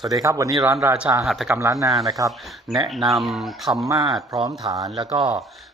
สวัสดีครับ วันนี้ร้านราชาหัตถกรรมล้านนานะครับ แนะนำธรรมาสพร้อมฐานแล้วก็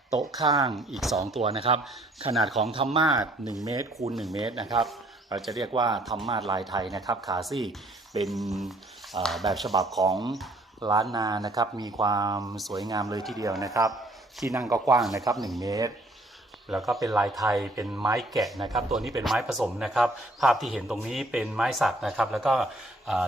โต๊ะข้างอีก 2 ตัวนะครับ ขนาดของธรรมาส1เมตรคูณ1เมตรนะครับ เราจะเรียกว่าธรรมาสลายไทยนะครับขาซี่เป็นแบบฉบับของล้านนานะครับ มีความสวยงามเลยทีเดียวนะครับ ที่นั่งก็กว้างนะครับ 1 เมตร แล้วก็เป็นลายไทยเป็นไม้แกะนะครับ ตัวนี้เป็นไม้ผสมนะครับ ภาพที่เห็นตรงนี้เป็นไม้สักนะครับ แล้วก็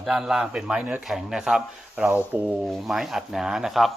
ด้านล่างเป็นไม้เนื้อแข็งนะครับ เราปูไม้อัดหนานะครับ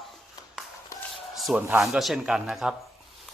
ส่วนฐานก็เช่นกันนะครับ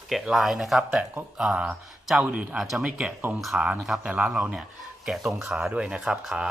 แกะลายนะครับ แต่ก็เจ้าอื่นอาจจะไม่แกะตรงขานะครับ แต่ร้านเราเนี่ยแกะตรงขาด้วยนะครับ ขา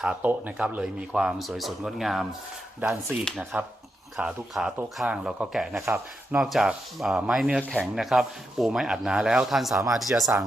ขาโต๊ะนะครับ เลยมีความสวยสดงดงามด้านซีกนะครับ ขาทุกขาโต๊ะข้างเราก็แกะนะครับ นอกจากไม้เนื้อแข็งนะครับปูไม้อัดหนาแล้วท่านสามารถที่จะสั่ง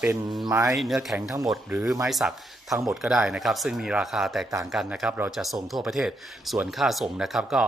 เป็นไม้เนื้อแข็งทั้งหมด หรือไม้สักทั้งหมดก็ได้นะครับ ซึ่งมีราคาแตกต่างกันนะครับ เราจะส่งทั่วประเทศส่วนค่าส่งนะครับก็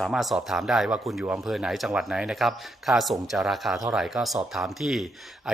สามารถสอบถามได้ว่าคุณอยู่อำเภอไหนจังหวัดไหนนะครับ ค่าส่งจะราคาเท่าไหร่ก็สอบถามที่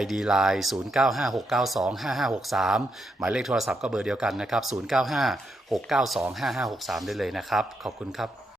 ID Line 0956925563 หมายเลขโทรศัพท์ก็เบอร์เดียวกันนะครับ 0956925563 ได้เลยนะครับ ขอบคุณครับ